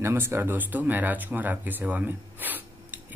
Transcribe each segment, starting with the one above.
नमस्कार दोस्तों, मैं राजकुमार आपकी सेवा में।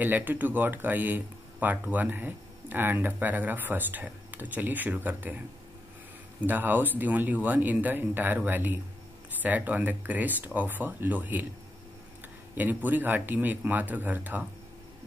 ए लेटर टू गॉड का ये पार्ट वन है एंड पैराग्राफ फ़र्स्ट है। तो चलिए शुरू करते हैं। The house the only one in the entire valley sat on the crest of a low hill यानी पूरी घाटी में एकमात्र घर था,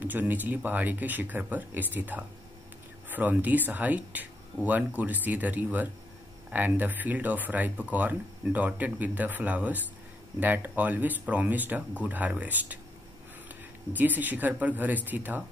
जो निचली पहाड़ी के शिखर पर स्थित था। From this height one could see the river and the field of ripe corn dotted with the flowers that always promised a good harvest जिस शिखर पर घर स्थित था,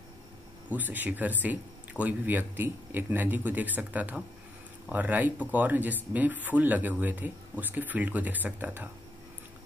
उस शिखर से कोई भी व्यक्ति एक नदी को देख सकता था और राइप कॉर्न जिसमें फूल लगे हुए थे, उसके फ़ील्ड को देख सकता था,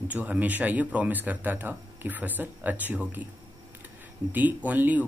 जो हमेशा ये प्रॉमिस करता था कि फ़सल अच्छी होगी। The only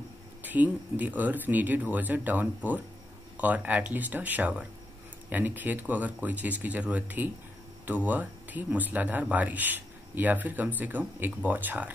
thing the earth needed was a downpour और एटलीस्ट अ शावर यानी खेत को अगर कोई चीज़ की ज़रूरत थी तो वह थी मूसलाधार बारिश। या फिर कम से कम एक बौछार।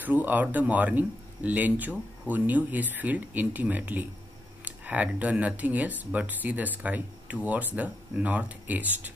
Throughout the morning Lencho who knew his field intimately had done nothing else but see the sky towards the north east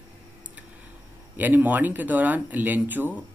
यानी मॉर्निंग के दौरान लेंचो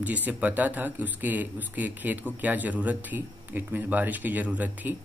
जिसे पता था कि उसके उसके खेत को क्या ज़रूरत थी इट मीन बारिश की ज़रूरत थी,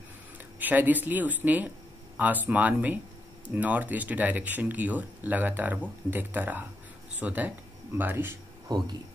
शायद इसलिए उसने आसमान में नॉर्थ ईस्ट डायरेक्शन की ओर लगातार वो देखता रहा सो so दैट बारिश होगी।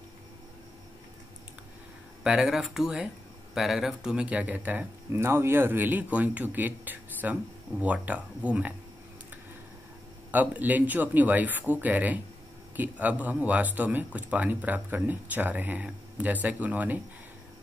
पैराग्राफ टू है। पैराग्राफ टू में क्या कहता है? Now we are really going to get some water woman अब लेंचो अपनी वाइफ को कह रहे हैं कि अब हम वास्तव में कुछ पानी प्राप्त करने चाह रहे हैं। जैसा कि उन्होंने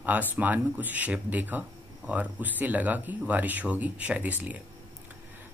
आसमान में कुछ शेप देखा और उससे लगा कि बारिश होगी शायद इसलिए।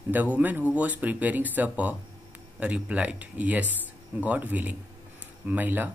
The women who was preparing supper replied yes God willing महिला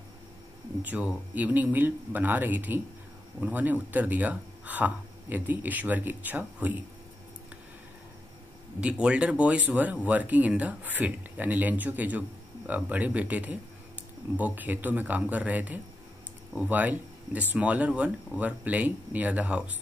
जो इवनिंग मील बना रही थी, उन्होंने उत्तर दिया हाँ यदि ईश्वर की इच्छा हुई. The older boys were working in the field यानी लेंचो के जो बड़े बेटे थे, वो खेतों में काम कर रहे थे while the smaller one were playing near the house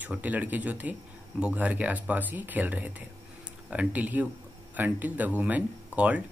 छोटे लड़के जो थे, वो घर के आसपास ही खेल रहे थे until he until the women called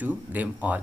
to them all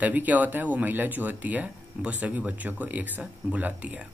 तभी क्या होता है, वो महिला जो होती है, वो सभी बच्चों को एक साथ बुलाती है।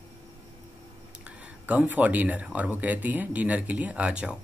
कम फॉर डिनर और वो कहती है डिनर के लिए आ जाओ.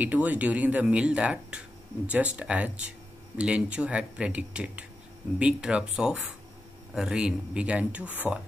It was during the meal that just as Lencho had predicted big drops of rain began to fall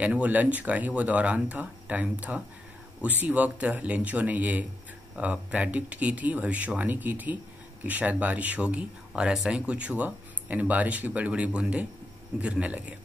यानी वो लंच का ही वो दौरान था टाइम था। उसी वक्त लेंचो ने ये प्रेडिक्ट की थी, भविष्यवाणी की थी कि शायद बारिश होगी, और ऐसा ही कुछ हुआ। यानी बारिश की बड़ी बड़ी बूंदे गिरने लगे।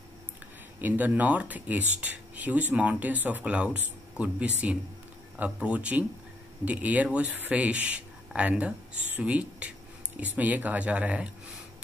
In the north east huge mountains of clouds could be seen approaching the air was fresh and the sweet इसमें यह कहा जा रहा है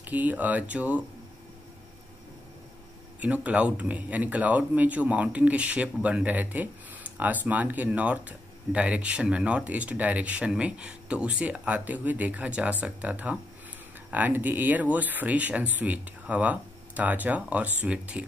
कि जो यू नो क्लाउड में, यानी क्लाउड में जो माउंटेन के शेप बन रहे थे, आसमान के नॉर्थ डायरेक्शन में नॉर्थ ईस्ट डायरेक्शन में तो उसे आते हुए देखा जा सकता था। And the air was fresh and sweet हवा ताज़ा और स्वीट थी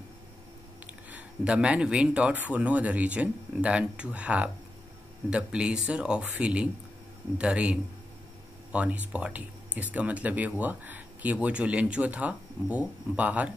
the man went out for no other reason than to have the pleasure of feeling the rain on his body इसका मतलब ये हुआ कि वो जो लेंचो था, वो बाहर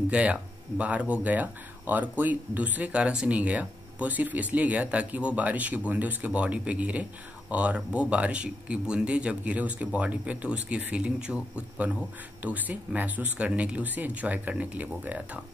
गया। बाहर वो गया और कोई दूसरे कारण से नहीं गया। वो सिर्फ़ इसलिए गया ताकि वो बारिश की बूंदे उसके बॉडी पे गिरे और वो बारिश की बूंदे जब गिरे उसके बॉडी पे तो उसकी फीलिंग जो उत्पन्न हो तो उसे महसूस करने के लिए, उसे एंजॉय करने के लिए वो गया था।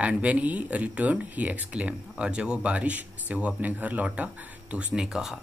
And when he return he exclaim और जब वो बारिश से वो अपने घर लौटा तो उसने कहा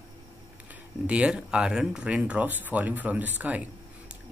there are rain drops falling from the sky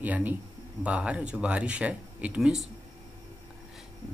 यानी बाहर जो बारिश है it means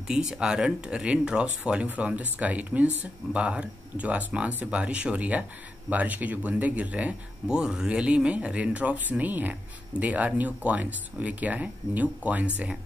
these aren't rain drops falling from the sky it means बाहर जो आसमान से बारिश हो रही है बारिश के जो बूंदे गिर रहे हैं, वो रियली में रेन ड्रॉप्स नहीं है। दे आर न्यू कॉइन्स वे क्या है? न्यू कॉइन्स हैं।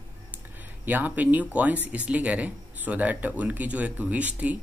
यहाँ पे न्यू कॉइन्स इसलिए कह रहे हैं सो दैट उनकी जो एक विश थी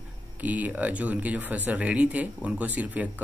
कि जो उनके जो फ़सल रेडी थे, उनको सिर्फ़ एक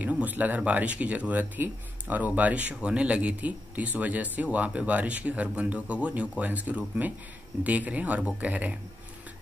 यू नो मूसलाधार बारिश की ज़रूरत थी और वो बारिश होने लगी थी तो इस वजह से वहाँ पे बारिश की हर बूंदों को वो न्यू कॉइन्स के रूप में देख रहे हैं और वो कह रहे हैं।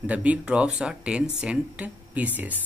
The big drops are ten cent pieces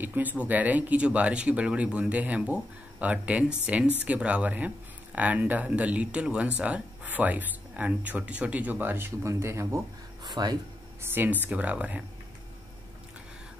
it means वो कह रहे हैं कि जो बारिश की बड़ी बड़ी बूंदे हैं वो टेन सेंट्स के बराबर हैं and the little ones are five and छोटी छोटी जो बारिश की बूंदे हैं वो फाइव सेंट्स के बराबर है।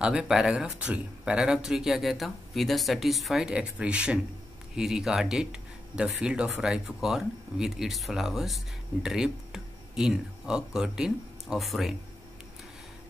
अब है पैराग्राफ थ्री पैराग्राफ थ्री क्या कहता? With a satisfied expression he regarded the field of ripe corn with its flowers draped in a curtain of rain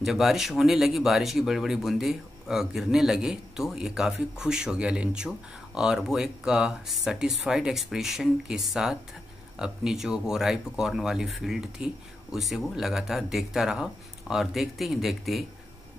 जब बारिश होने लगी, बारिश की बड़ी बड़ी बूंदे गिरने लगे तो ये काफ़ी खुश हो गया लेंचो। और वो एक सेटिस्फाइड एक्सप्रेशन के साथ अपनी जो वो राइप कॉर्न वाली फ़ील्ड थी, उसे वो लगातार देखता रहा। और देखते ही देखते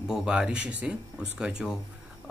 वो बारिश से उसका जो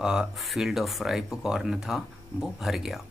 फ़ील्ड ऑफ़ राइप कॉर्न था, वो भर गया।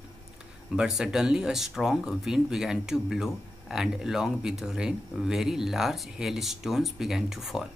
But suddenly a strong wind began to blow and along with rain very large hailstones began to fall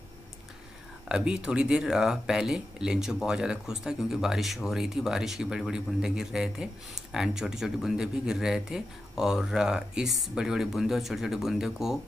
अभी थोड़ी देर पहले लेंचो बहुत ज़्यादा खुश था क्योंकि बारिश हो रही थी, बारिश की बड़ी बड़ी बूंदे गिर रहे थे एंड छोटी छोटी बूंदे भी गिर रहे थे और इस बड़ी बड़ी बूंदे और छोटी छोटी बूंदे को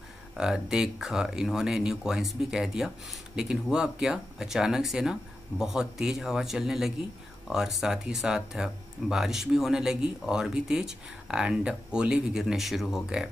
देख इन्होंने न्यू कॉइन्स भी कह दिया। लेकिन हुआ अब क्या? अचानक से ना बहुत तेज हवा चलने लगी और साथ ही साथ बारिश भी होने लगी और भी तेज एंड ओले भी गिरने शुरू हो गए।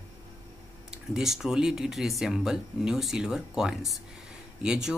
These truly did resemble new silver coins ये जो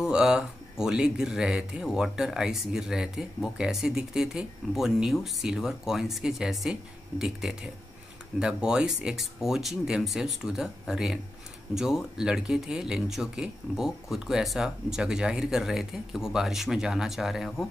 ओले गिर रहे थे वाटर आइस गिर रहे थे, वो कैसे दिखते थे? वो न्यू सिल्वर कॉइन्स के जैसे दिखते थे। The boys exposing themselves to the rain जो लड़के थे लेंचो के, वो खुद को ऐसा जग ज़ाहिर कर रहे थे कि वो बारिश में जाना चाह रहे हो।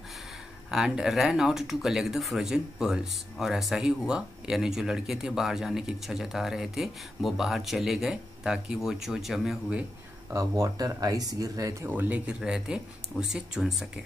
And ran out to collect the frozen pearls और ऐसा ही हुआ, यानी जो लड़के थे, बाहर जाने की इच्छा जता रहे थे, वो बाहर चले गए ताकि वो जो जमे हुए वाटर आइस गिर रहे थे, ओले गिर रहे थे, उसे चुन सके।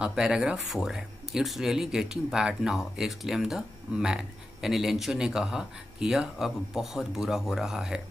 पैराग्राफ फोर है। It's really getting bad now exclaim the man यानी लेंचो ने कहा कि यह अब बहुत बुरा हो रहा है।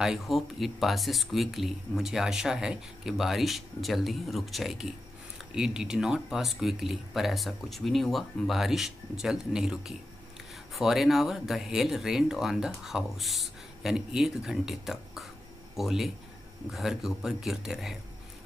I hope it passes quickly मुझे आशा है कि बारिश जल्दी ही रुक जाएगी। It did not pass quickly पर ऐसा कुछ भी नहीं हुआ। बारिश जल्द नहीं रुकी। For an hour the hail rained on the house यानी एक घंटे तक। ओले घर के ऊपर गिरते रहे।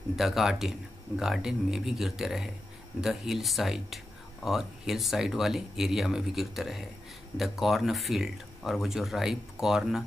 द गार्डन गार्डन में भी गिरते रहे। द हिल साइड और हिल साइड वाले एरिया में भी गिरते रहे। द कॉर्न फ़ील्ड और वो जो राइप कॉर्न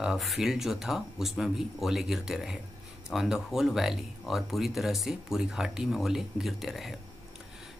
फ़ील्ड जो था, उसमें भी ओले गिरते रहे। ऑन द होल वैली और पूरी तरह से पूरी घाटी में ओले गिरते रहे।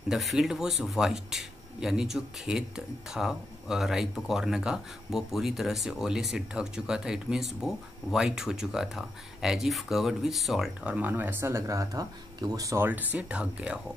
द फ़ील्ड वॉज़ वाइट यानी जो खेत था राइप कॉर्न का, वो पूरी तरह से ओले से ढक चुका था। इट मीन्स वो वाइट हो चुका था as if covered with salt और मानो ऐसा लग रहा था कि वो सॉल्ट से ढक गया हो।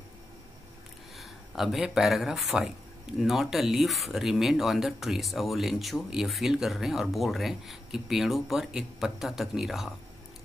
अब है paragraph five not a leaf remained on the trees अब वो लेंचो ये फील कर रहे हैं और बोल रहे हैं कि पेड़ों पर एक पत्ता तक नहीं रहा।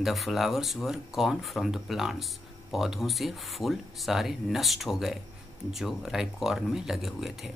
The flowers were gone from the plants पौधों से फूल सारे नष्ट हो गए। जो राइप कॉर्न में लगे हुए थे।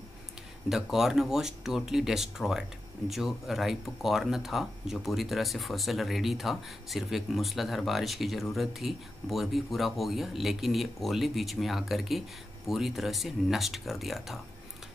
The corn was totally destroyed जो राइप कॉर्न था, जो पूरी तरह से फ़सल रेडी था, सिर्फ़ एक मूसलाधार बारिश की ज़रूरत थी, वो भी पूरा हो गया, लेकिन ये ओले बीच में आकर के पूरी तरह से नष्ट कर दिया था।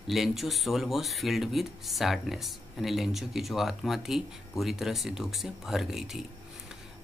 Lencho soul was filled with sadness यानी लेंचो की जो आत्मा थी, पूरी तरह से दुख से भर गई थी।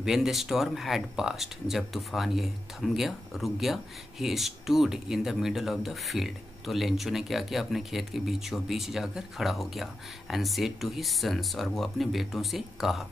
When the storm had passed जब तूफ़ान ये थम गया, रुक गया he stood in the middle of the field तो लेंचो ने क्या किया? अपने खेत के बीचों बीच जाकर खड़ा हो गया and said to his sons और वो अपने बेटों से कहा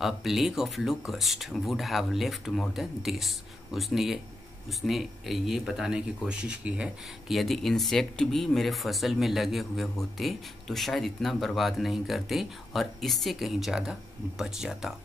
a plague of locust would have left more than this उसने ये उसने ये बताने की कोशिश की है कि यदि इंसेक्ट भी मेरे फ़सल में लगे हुए होते तो शायद इतना बर्बाद नहीं करते और इससे कहीं ज़्यादा बच जाता।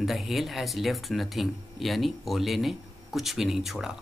The hail has left nothing यानी ओले ने कुछ भी नहीं छोड़ा।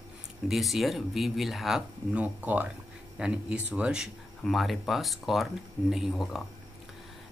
This year we will have no corn यानी इस वर्ष हमारे पास कॉर्न नहीं होगा।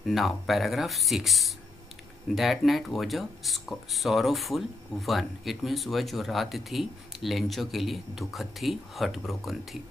Now paragraph six that night was a sorrowful one it means वह जो रात थी, लेंचो के लिए दुखद थी हर्ट ब्रोकन थी।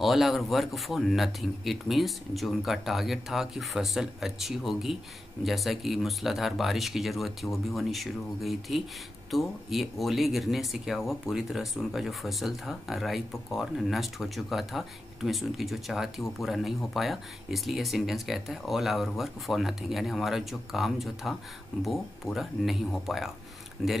All our work for nothing it means जो उनका टारगेट था कि फ़सल अच्छी होगी, जैसा कि मूसलाधार बारिश की ज़रूरत थी, वो भी होनी शुरू हो गई थी तो ये ओले गिरने से क्या हुआ? पूरी तरह से उनका जो फ़सल था राइप कॉर्न नष्ट हो चुका था। इट मीन्स उनकी जो चाह थी, वो पूरा नहीं हो पाया। इसलिए ये सेंटेंस कहता है all our work for nothing यानी हमारा जो काम जो था, वो पूरा नहीं हो पाया। There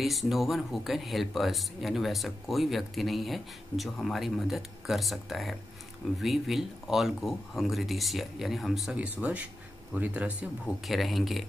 is no one who can help us यानी वैसा कोई व्यक्ति नहीं है जो हमारी मदद कर सकता है। We will all go hungry this year यानी हम सब इस वर्ष पूरी तरह से भूखे रहेंगे।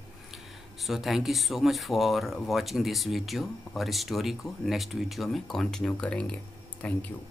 So thank you so much for watching this video और स्टोरी को नेक्स्ट वीडियो में कंटिन्यू करेंगे। Thank you